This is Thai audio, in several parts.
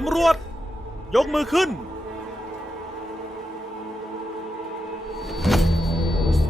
ตำรวจ ยกมือขึ้น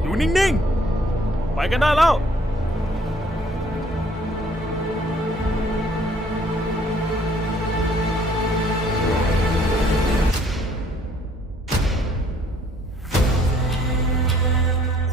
อยู่นิ่ง ๆ ไปกันได้แล้ว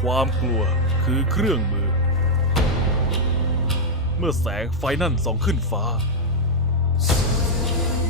ความกลัวคือเครื่องมือ เมื่อแสงไฟนั่นส่องขึ้นฟ้า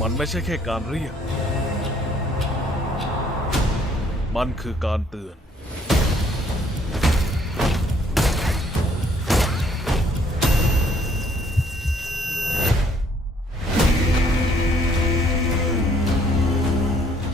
มันไม่ใช่แค่การเรียก มันคือการเตือน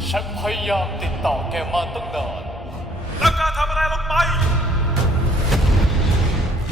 ฉันพยายามติดต่อแกมาตั้งนาน แล้วการทำอะไรลงไป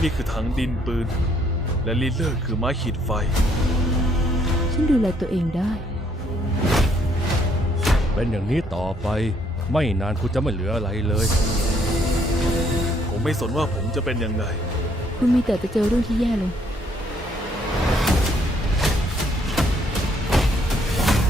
นี่คือถังดินปืน และลีดเลอร์คือไม้ขีดไฟ ฉันดูแลตัวเองได้ เป็นอย่างนี้ต่อไป ไม่นานคุณจะไม่เหลืออะไรเลย ผมไม่สนว่าผมจะเป็นยังไง คุณมีแต่จะเจอเรื่องที่แย่ลง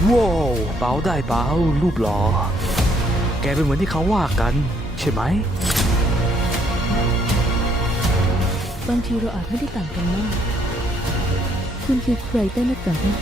ว้าวเบาได้เบารูปหลอแกเป็นเหมือนที่เขาว่ากัน ใช่ไหม บางทีเราอาจไม่ได้ต่างกันมาก คุณคือใครใต้หน้ากากนั้น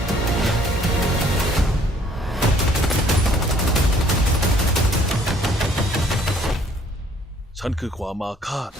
ฉันคือความอาฆาต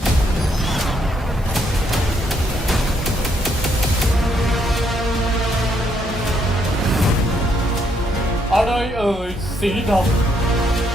อะไรเอ่ย สีด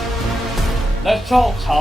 ำและชอกช้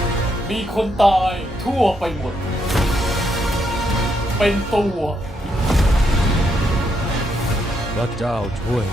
ำมีคนตายทั่วไปหมด เป็นตัว พระเจ้าช่วย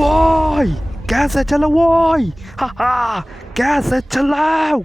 ว้าย แกเสร็จฉันแล้วว้าย ฮ่าฮ่าแกเสร็จฉันแล้ว